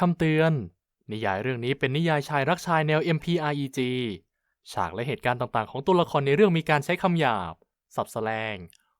คำเตือน นิยายเรื่องนี้เป็นนิยายชายรักชายแนว MPREG ฉากและเหตุการณ์ต่างๆ ของตัวละครในเรื่องมีการใช้คำหยาบ สับแสลง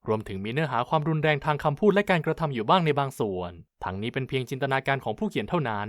รวมถึงมีเนื้อหาความรุนแรงทางคำพูดและการกระทำอยู่บ้างในบางส่วน ทั้งนี้เป็นเพียงจินตนาการของผู้เขียนเท่านั้น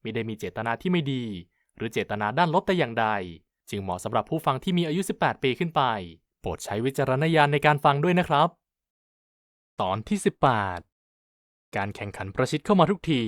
ไม่ได้มีเจตนาที่ไม่ดี หรือเจตนาด้านลบแต่อย่างใด จึงเหมาะสำหรับผู้ฟังที่มีอายุ 18 ปีขึ้นไป โปรดใช้วิจารณญาณในการฟังด้วยนะครับ ตอนที่ 18 การแข่งขันประชิดเข้ามาทุกที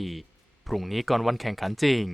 พรุ่งนี้ก่อนวันแข่งขันจริง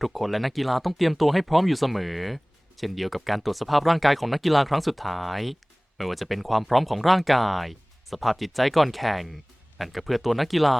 ทุกคนและนักกีฬาต้องเตรียมตัวให้พร้อมอยู่เสมอ เช่นเดียวกับการตรวจสภาพร่างกายของนักกีฬาครั้งสุดท้าย ไม่ว่าจะเป็นความพร้อมของร่างกาย สภาพจิตใจก่อนแข่ง นั่นก็เพื่อตัวนักกีฬา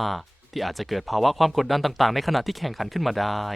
ที่อาจจะเกิดภาวะความกดดันต่างๆ ในขณะที่แข่งขันขึ้นมาได้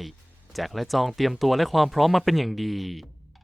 แจ็คและจองเตรียมตัวและความพร้อมมาเป็นอย่างดี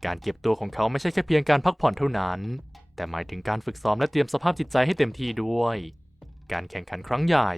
การเก็บตัวของเขาไม่ใช่แค่เพียงการพักผ่อนเท่านั้น แต่หมายถึงการฝึกซ้อมและเตรียมสภาพจิตใจให้เต็มที่ด้วย การแข่งขันครั้งใหญ่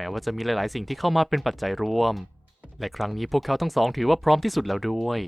แม้ว่าจะมีหลาย ๆ สิ่งที่เข้ามาเป็นปัจจัยร่วม และครั้งนี้พวกเขาทั้งสองถือว่าพร้อมที่สุดแล้วด้วย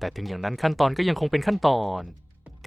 แต่ถึงอย่างนั้นขั้นตอนก็ยังคงเป็นขั้นตอน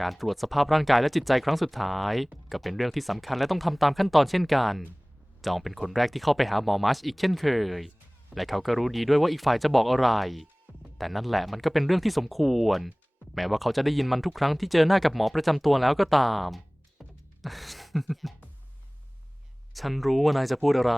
การตรวจสภาพร่างกายและจิตใจครั้งสุดท้าย ก็เป็นเรื่องที่สำคัญและต้องทำตามขั้นตอนเช่นกัน จองเป็นคนแรกที่เข้าไปหาหมอมาร์ชอีกเช่นเคย และเขาก็รู้ดีด้วยว่าอีกฝ่ายจะบอกอะไร แต่นั่นแหละมันก็เป็นเรื่องที่สมควร แม้ว่าเขาจะได้ยินมันทุกครั้งที่เจอหน้ากับหมอประจำตัวแล้วก็ตาม ฉันรู้ว่านายจะพูดอะไร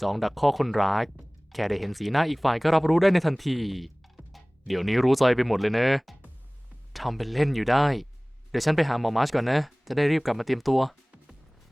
จองดักข้อคนรักแค่ได้เห็นสีหน้าอีกฝ่ายก็รับรู้ได้ในทันที เดี๋ยวนี้รู้ใจไปหมดเลยเนะทำเป็นเล่นอยู่ได้ เดี๋ยวฉันไปหาหมอมาร์ชก่อนนะ จะได้รีบกลับมาเตรียมตัว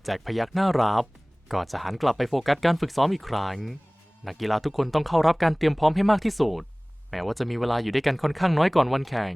แจ็คพยักหน้ารับก่อนจะหันกลับไปโฟกัสการฝึกซ้อมอีกครั้ง นักกีฬาทุกคนต้องเข้ารับการเตรียมพร้อมให้มากที่สุด แม้ว่าจะมีเวลาอยู่ด้วยกันค่อนข้างน้อยก่อนวันแข่ง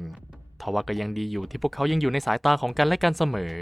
ทว่าก็ยังดีอยู่ที่พวกเขายังอยู่ในสายตาของกันและกันเสมอ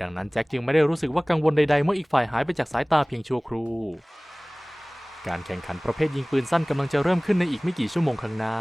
ดังนั้นแจ็คจึงไม่ได้รู้สึกว่ากังวลใดๆ เมื่ออีกฝ่ายหายไปจากสายตาเพียงชั่วครู่ การแข่งขันประเภทยิงปืนสั้นกำลังจะเริ่มขึ้นในอีกไม่กี่ชั่วโมงข้างหน้า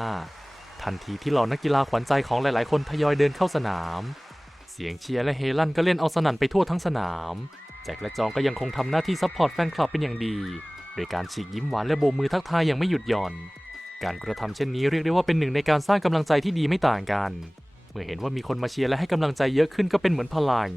ทันทีที่เหล่านักกีฬาขวัญใจของหลาย ๆ คนทยอยเดินเข้าสนาม เสียงเชียร์และเฮลั่นก็เล่นเอาสนั่นไปทั่วทั้งสนาม แจ็คและจองก็ยังคงทำหน้าที่ซัพพอร์ตแฟนคลับเป็นอย่างดี โดยการฉีกยิ้มหวานและโบมือทักทายอย่างไม่หยุดหย่อน การกระทำเช่นนี้เรียกได้ว่าเป็นหนึ่งในการสร้างกำลังใจที่ดีไม่ต่างกัน เมื่อเห็นว่ามีคนมาเชียร์และให้กำลังใจเยอะขึ้นก็เป็นเหมือนพลัง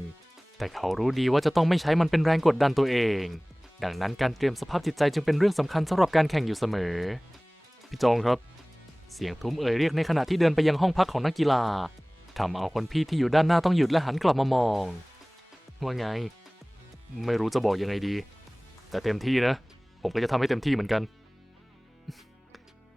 แต่เขารู้ดีว่าจะต้องไม่ใช้มันเป็นแรงกดดันตัวเอง ดังนั้นการเตรียมสภาพจิตใจจึงเป็นเรื่องสำคัญสำหรับการแข่งอยู่เสมอ พี่จองครับ เสียงทุ้มเอ่ยเรียกในขณะที่เดินไปยังห้องพักของนักกีฬาทำเอาคนพี่ที่อยู่ด้านหน้าต้องหยุดและหันกลับมามอง ว่าไง ไม่รู้จะบอกยังไงดี แต่เต็มที่นะ ผมก็จะทำให้เต็มที่เหมือนกัน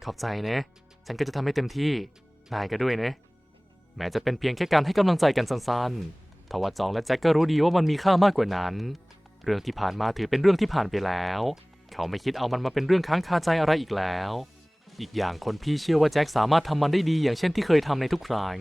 ขอบใจนะ ฉันก็จะทำให้เต็มที่ นายก็ด้วยนะ แม้จะเป็นเพียงแค่การให้กำลังใจกันสั้นๆทว่าจองและแจ็คก็รู้ดีว่ามันมีค่ามากกว่านั้น รื่องที่ผ่านมาถือเป็นเรื่องที่ผ่านไปแล้ว เขาไม่คิดเอามันมาเป็นเรื่องค้างคาใจอะไรอีกแล้ว อีกอย่างคนพี่เชื่อว่าแจ็คสามารถทำมันได้ดีอย่างเช่นที่เคยทำในทุกครั้ง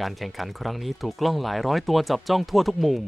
การแข่งขันครั้งนี้ถูกกล้องหลายร้อยตัวจับจ้องทั่วทุกมุม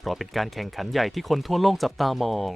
เพราะเป็นการแข่งขันใหญ่ที่คนทั่วโลกจับตามอง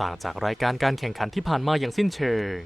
ต่างจากรายการการแข่งขันที่ผ่านมาอย่างสิ้นเชิง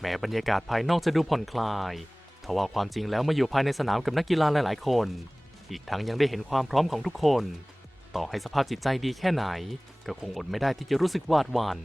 แม้บรรยากาศภายนอกจะดูผ่อนคลายทว่าความจริงแล้วมาอยู่ภายในสนามกับนักกีฬาหลายๆ คน อีกทั้งยังได้เห็นความพร้อมของทุกคน ต่อให้สภาพจิตใจดีแค่ไหน ก็คงอดไม่ได้ที่จะรู้สึกวาดวัน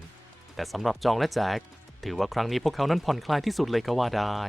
แต่สำหรับจองและแจ็คถือว่าครั้งนี้พวกเขานั้นผ่อนคลายที่สุดเลยก็ว่าได้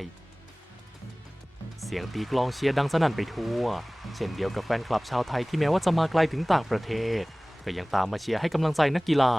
เสียงตีกลองเชียร์ดังสนั่นไปทั่ว เช่นเดียวกับแฟนคลับชาวไทยที่แม้ว่าจะมาไกลถึงต่างประเทศ ก็ยังตามมาเชียร์ให้กำลังใจนักกีฬา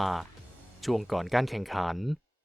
ช่วงก่อนการแข่งขัน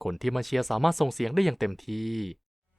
คนที่มาเชียร์สามารถส่งเสียงได้อย่างเต็มที่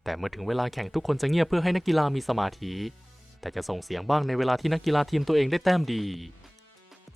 แต่เมื่อถึงเวลาแข่งทุกคนจะเงียบเพื่อให้นักกีฬามีสมาธิ แต่จะส่งเสียงบ้างในเวลาที่นักกีฬาทีมตัวเองได้แต้มดี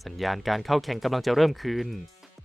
สัญญาณการเข้าแข่งกำลังจะเริ่มขึ้น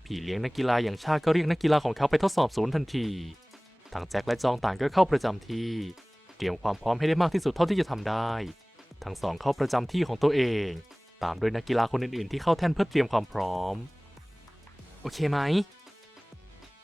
พี่เลี้ยงนักกีฬาอย่างชาติก็เรียกนักกีฬาของเขาไปทดสอบศูนย์ทันทีทั้งแจ็คและจองต่างก็เข้าประจำที่ เตรียมความพร้อมให้ได้มากที่สุดเท่าที่จะทำได้ ทั้งสองเข้าประจำที่ของตัวเอง ตามด้วยนักกีฬาคนอื่นๆ ที่เข้าแท่นเพื่อเตรียมความพร้อม โอเคไหม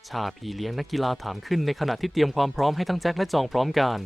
ชาพี่เลี้ยงนักกีฬาถามขึ้นในขณะที่เตรียมความพร้อมให้ทั้งแจ็คและจองพร้อมกัน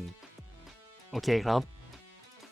โอเคครับ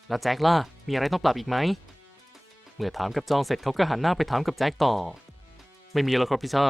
แล้วแจ็คล่ะ มีอะไรต้องปรับอีกไหม เมื่อถามกับจองเสร็จเขาก็หันหน้าไปถามกับแจ็คต่อ ไม่มีแล้วครับพี่ชา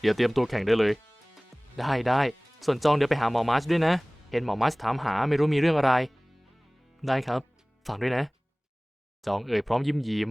เดี๋ยวเตรียมตัวแข่งได้เลย ได้ได้ส่วนจองเดี๋ยวไปหาหมอมาร์ชด้วยนะ เห็นหมอมาร์ชถามหาไม่รู้มีเรื่องอะไร ได้ครับฝากด้วยนะ จองเอ่ยพร้อมยิ้มยิ้ม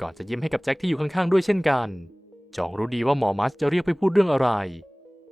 ก่อนจะยิ้มให้กับแจ็คที่อยู่ข้างๆด้วยเช่นกัน จองรู้ดีว่าหมอมาร์ชจะเรียกไปพูดเรื่องอะไร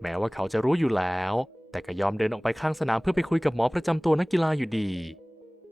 แม้ว่าเขาจะรู้อยู่แล้ว แต่ก็ยอมเดินออกไปข้างสนามเพื่อไปคุยกับหมอประจำตัวนักกีฬาอยู่ดี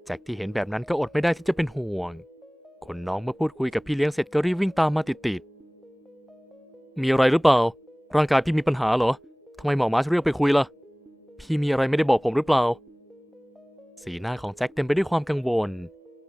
แจ็คที่เห็นแบบนั้นก็อดไม่ได้ที่จะเป็นห่วง คนน้องเมื่อพูดคุยกับพี่เลี้ยงเสร็จก็รีบวิ่งตามมาติดๆ มีอะไรหรือเปล่า ร่างกายพี่มีปัญหาเหรอทำไมหมอมาร์ชเรียกไปคุยล่ะ พี่มีอะไรไม่ได้บอกผมหรือเปล่า สีหน้าของแจ็คเต็มไปด้วยความกังวล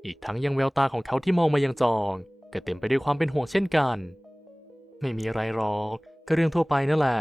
อีกทั้งยังแววตาของเขาที่มองมายังจอง ก็เต็มไปด้วยความเป็นห่วงเช่นกัน ไม่มีอะไรหรอก ก็เรื่องทั่วไปนั่นแหละ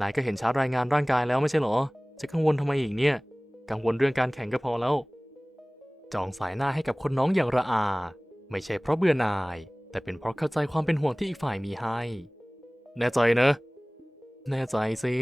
นายก็เห็นชาร์ตรายงานร่างกายแล้วไม่ใช่เหรอ จะกังวลทำไมอีกเนี่ย กังวลเรื่องการแข่งก็พอแล้ว จองสายหน้าให้กับคนน้องอย่างระอา ไม่ใช่เพราะเบื่อหน่าย แต่เป็นเพราะเข้าใจความเป็นห่วงที่อีกฝ่ายมีให้ แน่ใจนะ แน่ใจสิ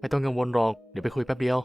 ไม่ต้องกังวลหรอก เดี๋ยวไปคุยแป๊บเดียว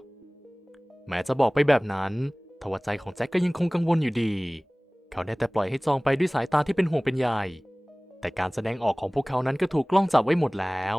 แม้จะบอกไปแบบนั้นทว่าใจของแจ็คก็ยังคงกังวลอยู่ดี เขาได้แต่ปล่อยให้จองไปด้วยสายตาที่เป็นห่วงเป็นใย แต่การแสดงออกของพวกเขานั้นก็ถูกกล้องจับไว้หมดแล้ว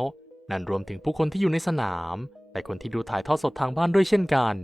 นั่นรวมถึงผู้คนที่อยู่ในสนาม และคนที่ดูถ่ายทอดสดทางบ้านด้วยเช่นกัน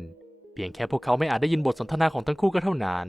เพียงแค่พวกเขาไม่อาจได้ยินบทสนทนาของทั้งคู่ก็เท่านั้น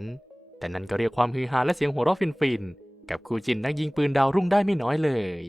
แต่นั่นก็เรียกความฮือฮาและเสียงหัวเราะฟินๆ กับคู่จินนักยิงปืนดาวรุ่งได้ไม่น้อยเลย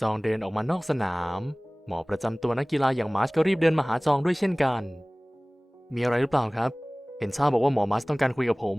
จองเดินออกมานอกสนาม หมอประจำตัวนักกีฬาอย่างมาร์ชก็รีบเดินมาหาจองด้วยเช่นกัน มีอะไรหรือเปล่าครับ เห็นทราบบอกว่าหมอมาร์ชต้องการคุยกับผม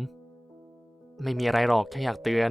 ไม่มีอะไรหรอกแค่อยากเตือน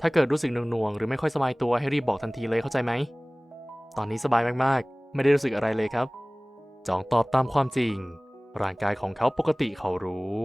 ถ้าเกิดรู้สึกหน่วงๆหรือไม่ค่อยสบายตัวให้รีบบอกทันทีเลยเข้าใจไหม ตอนนี้สบายมากๆ ไม่ได้รู้สึกอะไรเลยครับ จองตอบตามความจริง ร่างกายของเขาปกติเขารู้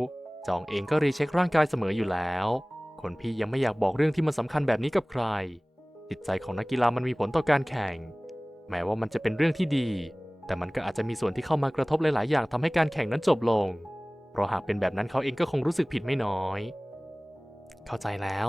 จองเองก็รีเช็คร่างกายเสมออยู่แล้ว คนพี่ยังไม่อยากบอกเรื่องที่มันสำคัญแบบนี้กับใคร จิตใจของนักกีฬามันมีผลต่อการแข่ง แม้ว่ามันจะเป็นเรื่องที่ดี แต่มันก็อาจจะมีส่วนที่เข้ามากระทบหลาย ๆ อย่างทำให้การแข่งนั้นจบลง เพราะหากเป็นแบบนั้นเขาเองก็คงรู้สึกผิดไม่น้อย เข้าใจแล้ว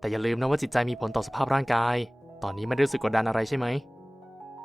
แต่อย่าลืมนะว่าจิตใจมีผลต่อสภาพร่างกาย ตอนนี้ไม่ได้รู้สึกกดดันอะไรใช่ไหม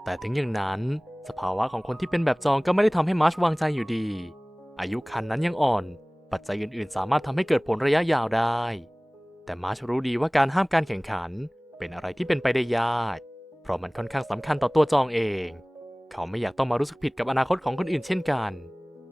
แต่ถึงอย่างนั้น สภาวะของคนที่เป็นแบบจองก็ไม่ได้ทำให้มาร์ชวางใจอยู่ดี อายุคันนั้นยังอ่อน ปัจจัยอื่นๆ สามารถทำให้เกิดผลระยะยาวได้ แต่มาร์ชรู้ดีว่าการห้ามการแข่งขันเป็นอะไรที่เป็นไปได้ยาก เพราะมันค่อนข้างสำคัญต่อตัวจองเอง เขาไม่อยากต้องมารู้สึกผิดกับอนาคตของคนอื่นเช่นกัน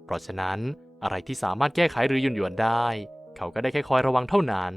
เพราะฉะนั้นอะไรที่สามารถแก้ไขหรือหยุนหยวนได้ เขาก็ได้แค่คอยระวังเท่านั้น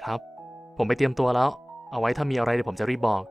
ครับ ผมไปเตรียมตัวแล้ว เอาไว้ถ้ามีอะไรเดี๋ยวผมจะรีบบอก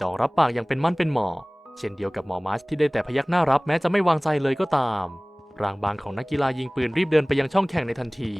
จองรับปากอย่างเป็นมั่นเป็นหมอ เช่นเดียวกับหมอมาร์ชที่ได้แต่พยักหน้ารับแม้จะไม่วางใจเลยก็ตาม ร่างบางของนักกีฬายิงปืนรีบเดินไปยังช่องแข่งในทันที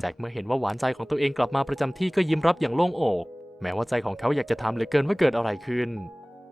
แจ็คเมื่อเห็นว่าหวานใจของตัวเองกลับมาประจำที่ก็ยิ้มรับอย่างโล่งอก แม้ว่าใจของเขาอยากจะถามเหลือเกินว่าเกิดอะไรขึ้น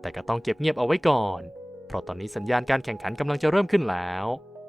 แต่ก็ต้องเก็บเงียบเอาไว้ก่อน เพราะตอนนี้สัญญาณการแข่งขันกำลังจะเริ่มขึ้นแล้ว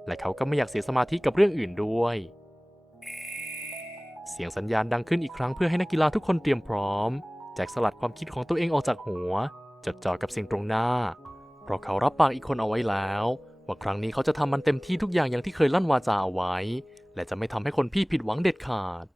และเขาก็ไม่อยากเสียสมาธิกับเรื่องอื่นด้วย เสียงสัญญาณดังขึ้นอีกครั้งเพื่อให้นักกีฬาทุกคนเตรียมพร้อม แจ็คสลัดความคิดของตัวเองออกจากหัว จดจ่อกับสิ่งตรงหน้า เพราะเขารับปากอีกคนเอาไว้แล้ว ว่าครั้งนี้เขาจะทำมันเต็มที่ทุกอย่างอย่างที่เคยลั่นวาจาเอาไว้ และจะไม่ทำให้คนพี่ผิดหวังเด็ดขาด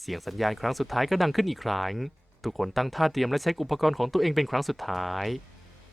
เสียงสัญญาณครั้งสุดท้ายก็ดังขึ้นอีกครั้ง ทุกคนตั้งท่าเตรียมและเช็คอุปกรณ์ของตัวเองเป็นครั้งสุดท้าย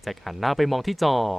แจ็คหันหน้าไปมองที่จอง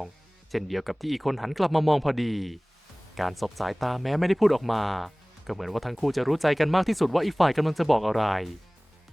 เช่นเดียวกับที่อีกคนหันกลับมามองพอดี การสบสายตาแม้ไม่ได้พูดออกมา ก็เหมือนว่าทั้งคู่จะรู้ใจกันมากที่สุดว่าอีกฝ่ายกำลังจะบอกอะไร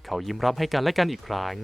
เขายิ้มรับให้กันและกันอีกครั้ง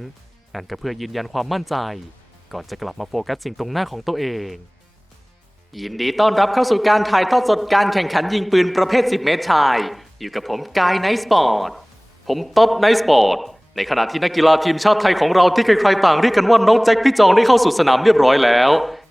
นั่นก็เพื่อยืนยันความมั่นใจ ก่อนจะกลับมาโฟกัสสิ่งตรงหน้าของตัวเอง ยินดีต้อนรับเข้าสู่การถ่ายทอดสดการแข่งขันยิงปืนประเภท 10 เมตรชาย อยู่กับผมกายไนท์สปอร์ต ผมต๊อบไนท์สปอร์ต ในขณะที่นักกีฬาทีมชาติไทยของเราที่ใครๆต่างเรียกกันว่าน้องแจ็คพี่จองได้เข้าสู่สนามเรียบร้อยแล้ว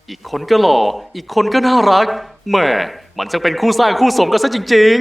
อีกคนก็หล่อ อีกคนก็น่ารัก แหม่มันจะเป็นคู่สร้างคู่สมกันซะจริง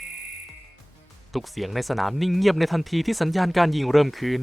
ๆทุกเสียงในสนามนิ่งเงียบในทันทีที่สัญญาณการยิงเริ่มขึ้น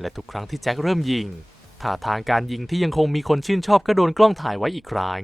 และทุกครั้งที่แจ็คเริ่มยิง ท่าทางการยิงที่ยังคงมีคนชื่นชอบก็โดนกล้องถ่ายไว้อีกครั้ง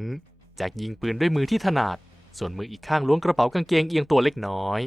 แจ็คยิงปืนด้วยมือที่ถนัด ส่วนมืออีกข้างล้วงกระเป๋ากางเกงเอียงตัวเล็กน้อย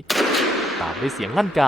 ตามด้วยเสียงลั่นไก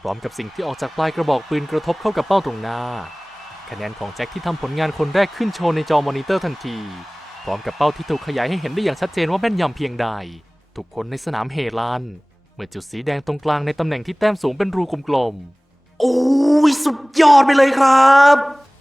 พร้อมกับสิ่งที่ออกจากปลายกระบอกปืนกระทบเข้ากับเป้าตรงหน้า คะแนนของแจ็คที่ทำผลงานคนแรกขึ้นโชว์ในจอมอนิเตอร์ทันที พร้อมกับเป้าที่ถูกขยายให้เห็นได้อย่างชัดเจนว่าแม่นยำเพียงใด ทุกคนในสนามเฮลันเมื่อจุดสีแดงตรงกลางในตำแหน่งที่แต้มสูงเป็นรูกลมๆ โอ้ยสุดยอดไปเลยครับ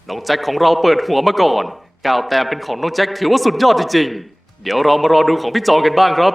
น้องแจ็คของเราเปิดหัวมาก่อนก้าวแต้มเป็นของน้องแจ็คถือว่าสุดยอดจริงๆ เดี๋ยวเรามารอดูของพี่จองกันบ้างครับ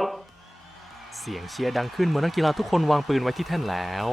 เสียงเชียร์ดังขึ้นเมื่อนักกีฬาทุกคนวางปืนไว้ที่แท่นแล้ว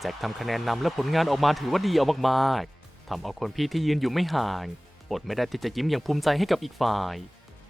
แจ็คทำคะแนนนำและผลงานออกมาถือว่าดีเอามากๆทำเอาคนพี่ที่ยืนอยู่ไม่ห่างอดไม่ได้ที่จะยิ้มอย่างภูมิใจให้กับอีกฝ่าย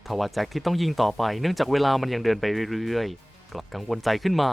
ทว่าแจ็คที่ต้องยิงต่อไปเนื่องจากเวลามันยังเดินไปเรื่อยๆ กลับกังวลใจขึ้นมา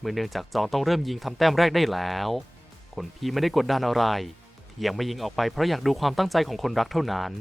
เมื่อเนื่องจากจองต้องเริ่มยิงทำแต้มแรกได้แล้ว คนพี่ไม่ได้กดดันอะไร ยังไม่ยิงออกไปเพราะอยากดูความตั้งใจของคนรักเท่านั้น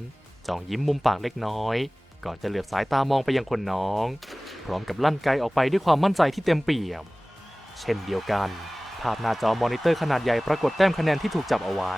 จองยิ้มมุมปากเล็กน้อย ก่อนจะเหลือบสายตามองไปยังคนน้อง พร้อมกับลั่นไกออกไปด้วยความมั่นใจที่เต็มเปี่ยม เช่นเดียวกัน ภาพหน้าจอมอนิเตอร์ขนาดใหญ่ปรากฏแต้มคะแนนที่ถูกจับเอาไว้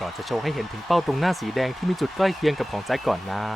ก่อนจะโชว์ให้เห็นถึงเป้าตรงหน้าสีแดงที่มีจุดใกล้เคียงกับของแจ็คก่อนหน้า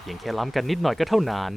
เพียงแค่ล้ำกันนิดหน่อยก็เท่านั้น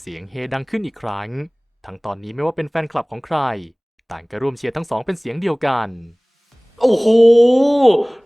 เสียงเฮดังขึ้นอีกครั้ง ทั้งตอนนี้ไม่ว่าเป็นแฟนคลับของใคร ต่างก็ร่วมเชียร์ทั้งสองเป็นเสียงเดียวกัน โอ้โห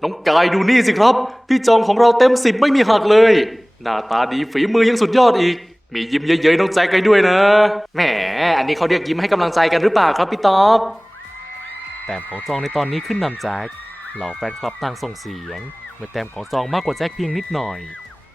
น้องกายดูนี่สิครับ พี่จองของเราเต็มสิบไม่มีหักเลย หน้าตาดีฝีมือยังสุดยอดอีก มียิ้มเย้ยๆน้องแจ็คกันด้วยนะ แหม อันนี้เขาเรียกยิ้มให้กำลังใจกันหรือเปล่าครับพี่ต๊อบ แต้มของจองในตอนนี้ขึ้นนำแจ็คเหล่าแฟนคลับต่างส่งเสียง เมื่อแต้มของจองมากกว่าแจ็คเพียงนิดหน่อย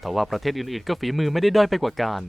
แต่ว่าประเทศอื่นๆ ก็ฝีมือไม่ได้ด้อยไปกว่ากัน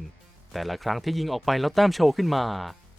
แต่ละครั้งที่ยิงออกไปแล้วแต้มโชว์ขึ้นมา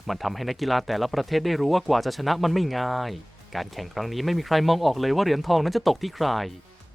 มันทำให้นักกีฬาแต่ละประเทศได้รู้ว่ากว่าจะชนะมันไม่ง่าย การแข่งครั้งนี้ไม่มีใครมองออกเลยว่าเหรียญทองนั้นจะตกที่ใคร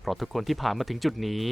เพราะทุกคนที่ผ่านมาถึงจุดนี้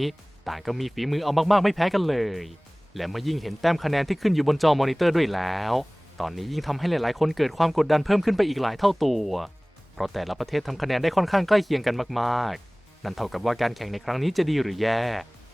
ต่างก็มีฝีมือเอามากๆไม่แพ้กันเลย และเมื่อยิ่งเห็นแต้มคะแนนที่ขึ้นอยู่บนจอมอนิเตอร์ด้วยแล้ว ตอนนี้ยิ่งทำให้หลายๆ คนเกิดความกดดันเพิ่มขึ้นไปอีกหลายเท่าตัว เพราะแต่ละประเทศทำคะแนนได้ค่อนข้างใกล้เคียงกันมากๆ นั่นเท่ากับว่าการแข่งในครั้งนี้จะดีหรือแย่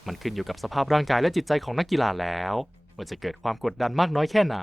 มันขึ้นอยู่กับสภาพร่างกายและจิตใจของนักกีฬาแล้วว่าจะเกิดความกดดันมากน้อยแค่ไหน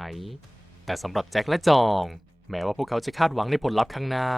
แต่สำหรับแจ็คและจอง แม้ว่าพวกเขาจะคาดหวังในผลลัพธ์ข้างหน้า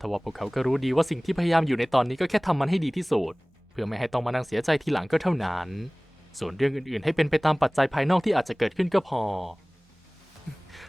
ทว่าพวกเขาก็รู้ดีว่าสิ่งที่พยายามอยู่ในตอนนี้ก็แค่ทำมันให้ดีที่สุด เพื่อไม่ให้ต้องมานั่งเสียใจทีหลังก็เท่านั้น ส่วนเรื่องอื่นๆ ให้เป็นไปตามปัจจัยภายนอกที่อาจจะเกิดขึ้นก็พอ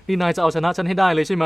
นี่นายจะเอาชนะฉันให้ได้เลยใช่ไหม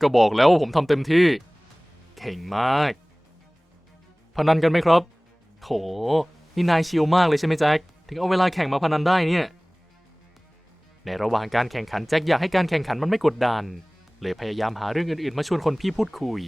ก็บอกแล้วว่าผมทำเต็มที่เก่งมาก พนันกันไหมครับ โถ นี่นายชิลมากเลยใช่ไหมแจ็ค ถึงเอาเวลาแข่งมาพนันได้เนี่ย ในระหว่างการแข่งขันแจ็คอยากให้การแข่งขันมันไม่กดดัน เลยพยายามหาเรื่องอื่นๆ มาชวนคนพี่พูดคุย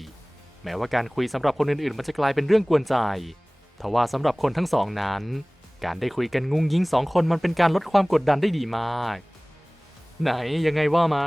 แม้ว่าการคุยสำหรับคนอื่นๆ มันจะกลายเป็นเรื่องกวนใจ ทว่าสำหรับคนทั้งสองนั้น การได้คุยกันงุ้งยิงสองคนมันเป็นการลดความกดดันได้ดีมาก ไหนยังไงว่ามา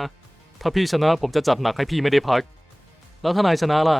ถ้าพี่ชนะผมจะจัดหนักให้พี่ไม่ได้พัก แล้วถ้านายชนะล่ะ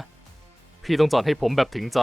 พี่ต้องจัดให้ผมแบบถึงใจ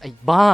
ไอ้บ้า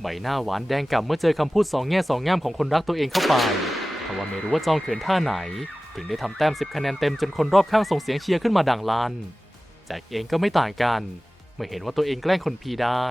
ใบหน้าหวานแดงกล่ำเมื่อเจอคำพูดสองแง่สองง่ามของคนรักตัวเองเข้าไปทว่าไม่รู้ว่าจองเขินท่าไหน ถึงได้ทำแต้มสิบคะแนนเต็มจนคนรอบข้างส่งเสียงเชียร์ขึ้นมาดังลั่นแจ็คเองก็ไม่ต่างกัน เมื่อเห็นว่าตัวเองแกล้งคนพีได้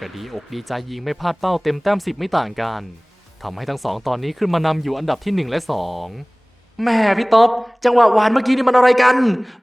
ก็ดีอกดีใจยิงไม่พลาดเป้าเต็มแต้มสิบไม่ต่างกันทำให้ทั้งสองตอนนี้ขึ้นมานำอยู่อันดับที่หนึ่งและสองแม่พี่ต๊อบจังหวะหวานเมื่อกี้นี่มันอะไรกัน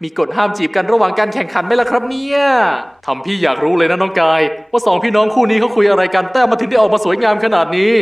มีกฎห้ามจีบกันระหว่างการแข่งขันไหมล่ะครับเนี่ยทำพี่อยากรู้เลยนะน้องกาย ว่าสองพี่น้องคู่นี้เขาคุยอะไรกันแต้มมาถึงได้ออกมาสวยงามขนาดนี้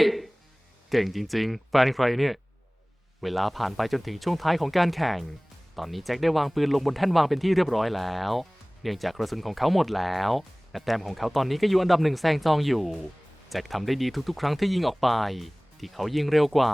เก่งจริง ๆ แฟนใครเนี่ย เวลาผ่านไปจนถึงช่วงท้ายของการแข่ง ตอนนี้แจ็คได้วางปืนลงบนแท่นวางเป็นที่เรียบร้อยแล้ว เนื่องจากกระสุนของเขาหมดแล้วและแต้มของเขาตอนนี้ก็อยู่อันดับหนึ่งแซงจองอยู่ แจ็คทำได้ดีทุกๆ ครั้งที่ยิงออกไป ที่เขายิงเร็วกว่า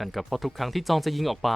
นั่นก็เพราะทุกครั้งที่จองจะยิงออกไป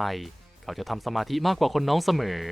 เขาจะทำสมาธิมากกว่าคนน้องเสมอ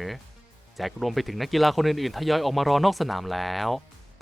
แจ็ครวมไปถึงนักกีฬาคนอื่นๆทยอยออกมารอนอกสนามแล้ว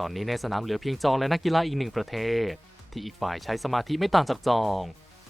ตอนนี้ในสนามเหลือเพียงจองและนักกีฬาอีกหนึ่งประเทศ ที่อีกฝ่ายใช้สมาธิไม่ต่างจากจอง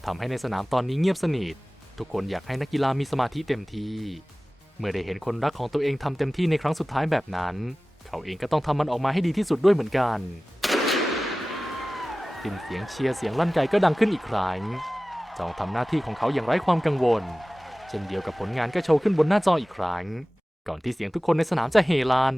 ทำให้ในสนามตอนนี้เงียบสนิท ทุกคนอยากให้นักกีฬามีสมาธิเต็มที่ เมื่อได้เห็นคนรักของตัวเองทำเต็มที่ในครั้งสุดท้ายแบบนั้น เขาเองก็ต้องทำมันออกมาให้ดีที่สุดด้วยเหมือนกันสิ้นเสียงเชียร์เสียงลั่นไกก็ดังขึ้นอีกครั้งจองทำหน้าที่ของเขาอย่างไร้ความกังวล เช่นเดียวกับผลงานก็โชว์ขึ้นบนหน้าจออีกครั้ง ก่อนที่เสียงทุกคนในสนามจะเฮลัน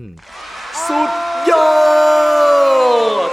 สุดยอด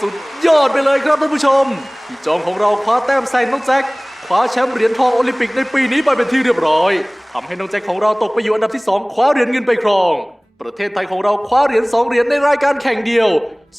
สุดยอดไปเลยครับท่านผู้ชมพี่จองของเราคว้าแต้มแซงน้องแจ็ค คว้าแชมป์เหรียญทองโอลิมปิกในปีนี้ไปเป็นที่เรียบร้อยทำให้น้องแจ็คของเราตกไปอยู่อันดับที่ 2 คว้าเหรียญเงินไปครอง ประเทศไทยของเราคว้าเหรียญ2เหรียญในรายการแข่งเดียว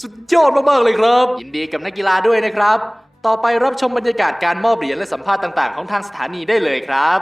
สุดยอดมากๆเลยครับ ยินดีกับนักกีฬาด้วยนะครับ ต่อไปรับชมบรรยากาศการมอบเหรียญและสัมภาษณ์ต่าง ๆ ของทางสถานีได้เลยครับ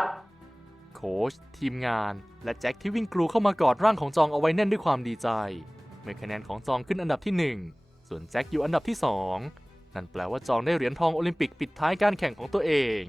โค้ชทีมงาน และแจ็คที่วิ่งกรูเข้ามากอดร่างของจองเอาไว้แน่นด้วยความดีใจ เมื่อคะแนนของจองขึ้นอันดับที่ 1 ส่วนแจ็คอยู่อันดับที่ 2 นั่นแปลว่าจองได้เหรียญทองโอลิมปิกปิดท้ายการแข่งของตัวเอง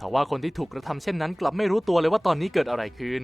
ทว่าคนที่ถูกกระทำเช่นนั้นกลับไม่รู้ตัวเลยว่าตอนนี้เกิดอะไรขึ้น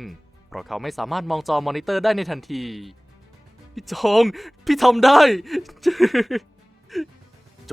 เพราะเขาไม่สามารถมองจอมอนิเตอร์ได้ในทันที พี่จอง พี่ทำได้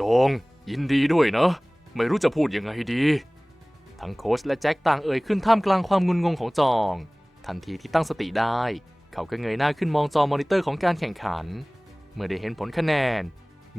จองยินดีด้วยนะ ไม่รู้จะพูดยังไงดี ทั้งโค้ชและแจ็คต่างเอ่ยขึ้นท่ามกลางความงุนงงของจอง ทันทีที่ตั้งสติได้ เขาก็เงยหน้าขึ้นมองจอมอนิเตอร์ของการแข่งขัน เมื่อได้เห็นผลคะแนน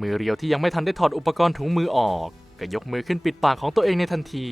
มือเรียวที่ยังไม่ทันได้ถอดอุปกรณ์ถุงมือออก ก็ยกมือขึ้นปิดปากของตัวเองในทันที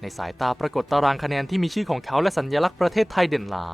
ในสายตาปรากฏตารางคะแนนที่มีชื่อของเขาและสัญลักษณ์ประเทศไทยเด่นหลา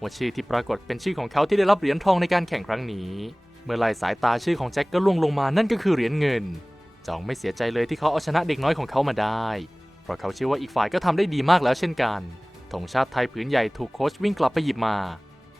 ว่าชื่อที่ปรากฏเป็นชื่อของเขาที่ได้รับเหรียญทองในการแข่งครั้งนี้ เมื่อไล่สายตาชื่อของแจ็คก็ล่วงลงมานั่นก็คือเหรียญเงิน จองไม่เสียใจเลยที่เขาเอาชนะเด็กน้อยของเขามาได้ เพราะเขาเชื่อว่าอีกฝ่ายก็ทำได้ดีมากแล้วเช่นกันธงชาติไทยผืนใหญ่ถูกโค้ชวิ่งกลับไปหยิบมา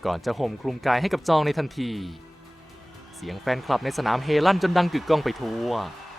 ก่อนจะห่มคลุมกายให้กับจองในทันที สียงแฟนคลับในสนามเฮลั่นจนดังกึกก้องไปทั่ว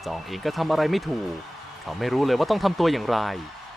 จองเองก็ทำอะไรไม่ถูก เขาไม่รู้เลยว่าต้องทำตัวอย่างไร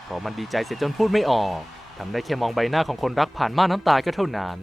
เพราะมันดีใจเสียจนพูดไม่ออกทำได้แค่มองใบหน้าของคนรักผ่านม่านน้ำตาก็เท่านั้น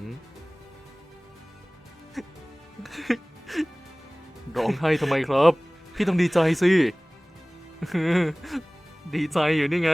ร้องไห้ทำไมครับ พี่ต้องดีใจสิ ดีใจอยู่นี่ไง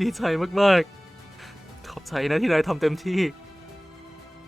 ดีใจมากๆ ขอบใจนะที่นายทำเต็มที่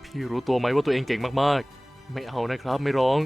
พี่รู้ตัวไหมว่าตัวเองเก่งมากๆ ไม่เอานะครับไม่ร้อง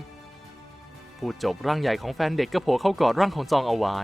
พูดจบร่างใหญ่ของแฟนเด็กก็โผล่เข้ากอดร่างของจองเอาไว้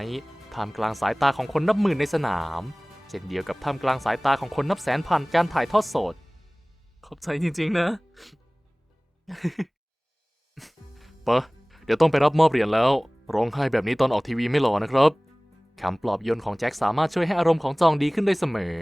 ท่ามกลางสายตาของคนนับหมื่นในสนาม เช่นเดียวกับท่ามกลางสายตาของคนนับแสนผ่านการถ่ายทอดสด ขอบใจจริงๆนะปะเดี๋ยวต้องไปรับมอบเหรียญแล้ว ร้องไห้แบบนี้ตอนออกทีวีไม่หล่อนะครับคำปลอบโยนของแจ็คสามารถช่วยให้อารมณ์ของจองดีขึ้นได้เสมอ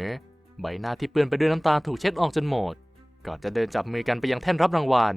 ใบหน้าที่เปื้อนไปด้วยน้ำตาถูกเช็ดออกจนหมด ก่อนจะเดินจับมือกันไปยังแท่นรับรางวัล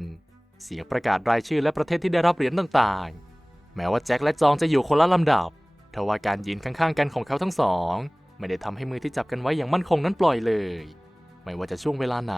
เสียงประกาศรายชื่อและประเทศที่ได้รับเหรียญต่างๆ แม้ว่าแจ็คและจองจะอยู่คนละลำดับทว่าการยืนข้างๆกันของเขาทั้งสอง ไม่ได้ทำให้มือที่จับกันไว้อย่างมั่นคงนั้นปล่อยเลย ไม่ว่าจะช่วงเวลาไหน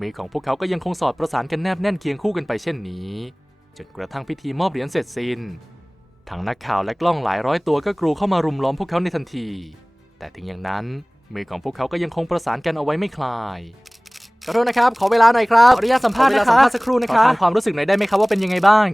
มือของพวกเขาก็ยังคงสอดประสานกันแนบแน่นเคียงคู่กันไปเช่นนี้จนกระทั่งพิธีมอบเหรียญเสร็จสิ้นทั้งนักข่าวและกล้องหลายร้อยตัวก็กรูเข้ามารุมล้อมพวกเขาในทันที แต่ถึงอย่างนั้น มือของพวกเขาก็ยังคงประสานกันเอาไว้ไม่คลาย ขอโทษนะครับ ขอเวลาหน่อยครับขออนุญาตสัมภาษณ์นะครับสัมภาษณ์สักครู่นะครับขอถามความรู้สึกหน่อยได้ไหมครับว่าเป็นยังไงบ้าง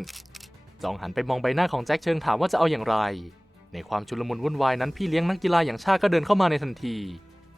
จองหันไปมองใบหน้าของแจ็คเชิงถามว่าจะเอาอย่างไร ในความชุลมุนวุ่นวายนั้นพี่เลี้ยงนักกีฬาอย่างชาก็เดินเข้ามาในทันที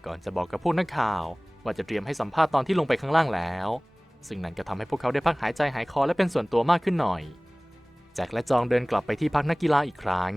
ก่อนจะบอกกับพวกนักข่าว ว่าจะเตรียมให้สัมภาษณ์ตอนที่ลงไปข้างล่างแล้ว ซึ่งนั่นก็ทำให้พวกเขาได้พักหายใจหายคอและเป็นส่วนตัวมากขึ้นหน่อยแจ็คและจองเดินกลับไปที่พักนักกีฬาอีกครั้ง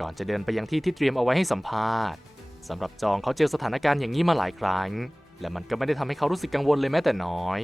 ก่อนจะเดินไปยังที่ที่เตรียมเอาไว้ให้สัมภาษณ์สำหรับจองเขาเจอสถานการณ์อย่างนี้มาหลายครั้ง และมันก็ไม่ได้ทำให้เขารู้สึกกังวลเลยแม้แต่น้อย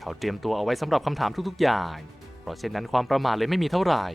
เขาเตรียมตัวเอาไว้สำหรับคำถามทุกๆ อย่าง เพราะเช่นนั้นความประมาทเลยไม่มีเท่าไหร่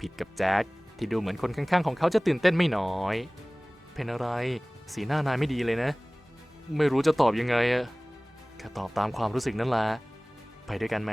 ผิดกับแจ็คที่ดูเหมือนคนข้างๆ ของเขาจะตื่นเต้นไม่น้อย เป็นอะไร สีหน้านายไม่ดีเลยนะ ไม่รู้จะตอบยังไงอะแค่ตอบตามความรู้สึกนั่นแหละ ไปด้วยกันไหม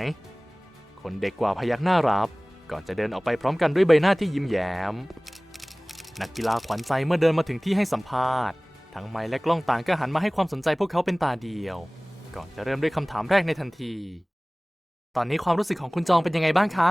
คนเด็กกว่าพยักหน้ารับ ก่อนจะเดินออกไปพร้อมกันด้วยใบหน้าที่ยิ้มแย้ม นักกีฬาขวัญใจเมื่อเดินมาถึงที่ให้สัมภาษณ์ ทั้งไมค์และกล้องต่างก็หันมาให้ความสนใจพวกเขาเป็นตาเดียว ก่อนจะเริ่มด้วยคำถามแรกในทันที ตอนนี้ความรู้สึกของคุณจองเป็นยังไงบ้างคะ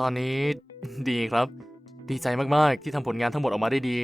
ตอนนี้ดีครับ ดีใจมากๆที่ทำผลงานทั้งหมดออกมาได้ดี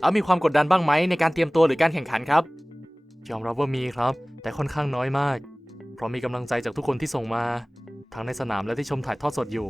เอามีความกดดันบ้างไหมในการเตรียมตัวหรือการแข่งขันครับ ยอมรับว่ามีครับ แต่ค่อนข้างน้อยมาก เพราะมีกำลังใจจากทุกคนที่ส่งมา ทั้งในสนามและที่ชมถ่ายทอดสดอยู่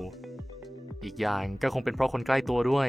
อีกอย่างก็คงเป็นเพราะคนใกล้ตัวด้วย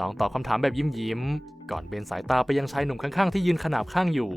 น้องตอบคำถามแบบยิ้มยิ้มๆก่อนเบนสายตาไปยังชายหนุ่มข้างๆ ที่ยืนขนาบข้างอยู่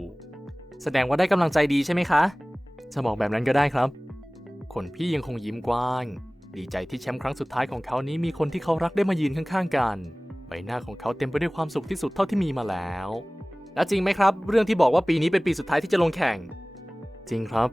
แสดงว่าได้กำลังใจดีใช่ไหมคะ จะบอกแบบนั้นก็ได้ครับ คนพี่ยังคงยิ้มกว้าง ดีใจที่แชมป์ครั้งสุดท้ายของเขานี้มีคนที่เขารักได้มายืนข้างๆ กัน ใบหน้าของเขาเต็มไปด้วยความสุขที่สุดเท่าที่มีมาแล้ว แล้วจริงไหมครับ เรื่องที่บอกว่าปีนี้เป็นปีสุดท้ายที่จะลงแข่ง จริงครับ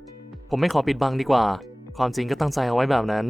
ผมไม่ขอปิดบังดีกว่า ความจริงก็ตั้งใจเอาไว้แบบนั้น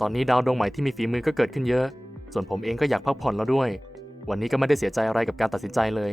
ตอนนี้ดาวดวงใหม่ที่มีฝีมือก็เกิดขึ้นเยอะ ส่วนผมเองก็อยากพักผ่อนแล้วด้วย วันนี้ก็ไม่ได้เสียใจอะไรกับการตัดสินใจเลย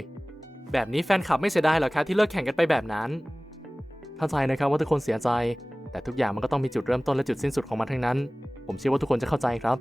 แบบนี้แฟนคลับไม่เสียดายหรอครับที่เลิกแข่งกันไปแบบนั้นเข้าใจนะครับว่าทุกคนเสียใจ แต่ทุกอย่างมันก็ต้องมีจุดเริ่มต้นและจุดสิ้นสุดของมันทั้งนั้น ผมเชื่อว่าทุกคนจะเข้าใจครับ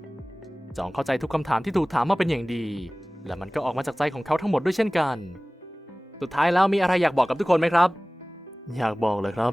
จองเข้าใจทุกคำถามที่ถูกถามมาเป็นอย่างดี และมันก็ออกมาจากใจของเขาทั้งหมดด้วยเช่นกัน สุดท้ายแล้วมีอะไรอยากบอกกับทุกคนไหมครับ อยากบอกเลยครับ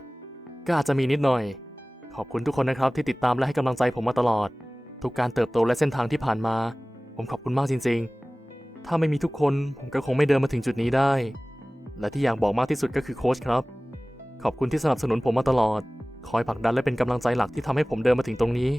ก็อาจจะมีนิดหน่อย ขอบคุณทุกคนนะครับที่ติดตามและให้กำลังใจผมมาตลอด ทุกการเติบโตและเส้นทางที่ผ่านมา ผมขอบคุณมากจริง ๆ ถ้าไม่มีทุกคนผมก็คงไม่เดินมาถึงจุดนี้ได้ และที่อยากบอกมากที่สุดก็คือโค้ชครับ ขอบคุณที่สนับสนุนผมมาตลอด คอยผลักดันและเป็นกำลังใจหลักที่ทำให้ผมเดินมาถึงตรงนี้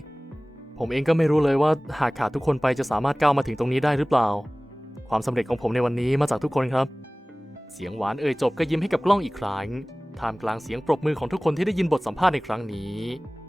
ผมเองก็ไม่รู้เลยว่าหากขาดทุกคนไปจะสามารถก้าวมาถึงตรงนี้ได้หรือเปล่า ความสำเร็จของผมในวันนี้มาจากทุกคนครับ เสียงหวานเอ่ยจบก็ยิ้มให้กับกล้องอีกครั้งท่ามกลางเสียงปรบมือของทุกคนที่ได้ยินบทสัมภาษณ์ในครั้งนี้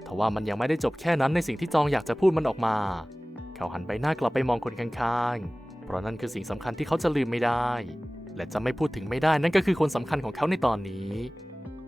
ทว่ามันยังไม่ได้จบแค่นั้นในสิ่งที่จองอยากจะพูดมันออกมา เขาหันใบหน้ากลับไปมองคนข้างๆ เพราะนั่นคือสิ่งสำคัญที่เขาจะลืมไม่ได้ และจะไม่พูดถึงไม่ได้นั่นก็คือคนสำคัญของเขาในตอนนี้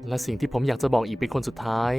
และสิ่งที่ผมอยากจะบอกอีกเป็นคนสุดท้าย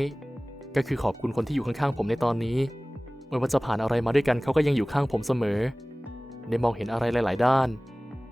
ก็คือขอบคุณคนที่อยู่ข้างๆผมในตอนนี้ไม่ว่าจะผ่านอะไรมาด้วยกันเขาก็ยังอยู่ข้างผมเสมอได้มองเห็นอะไรหลาย ๆ ด้าน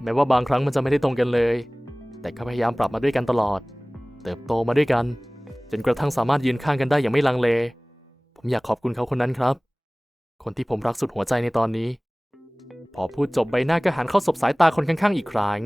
แม้ว่าบางครั้งมันจะไม่ได้ตรงกันเลย แต่ก็พยายามปรับมาด้วยกันตลอด เติบโตมาด้วยกัน จนกระทั่งสามารถยืนข้างกันได้อย่างไม่ลังเล ผมอยากขอบคุณเขาคนนั้นครับ คนที่ผมรักสุดหัวใจในตอนนี้ พอพูดจบใบหน้าก็หันเข้าสบสายตาคนข้างๆอีกครั้ง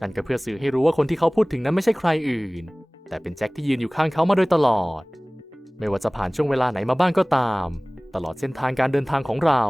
นั่นก็เพื่อสื่อให้รู้ว่าคนที่เขาพูดถึงนั้นไม่ใช่ใครอื่น แต่เป็นแจ็คที่ยืนอยู่ข้างเขามาโดยตลอด ไม่ว่าจะผ่านช่วงเวลาไหนมาบ้างก็ตาม ตลอดเส้นทางการเดินทางของเรา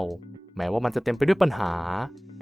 แม้ว่ามันจะเต็มไปด้วยปัญหา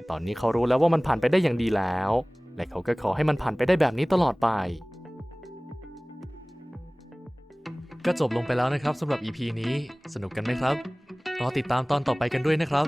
ตอนนี้เขารู้แล้วว่ามันผ่านไปได้อย่างดีแล้ว และเขาก็ขอให้มันผ่านไปได้แบบนี้ตลอดไปก็จบลงไปแล้วนะครับสำหรับ EP นี้สนุกกันไหมครับ รอติดตามตอนต่อไปกันด้วยนะครับ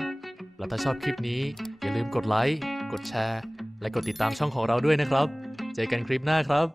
แล้วถ้าชอบคลิปนี้อย่าลืมกดไลค์ กดแชร์ และกดติดตามช่องของเราด้วยนะครับ เจอกันคลิปหน้าครับ